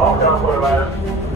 好这样同学们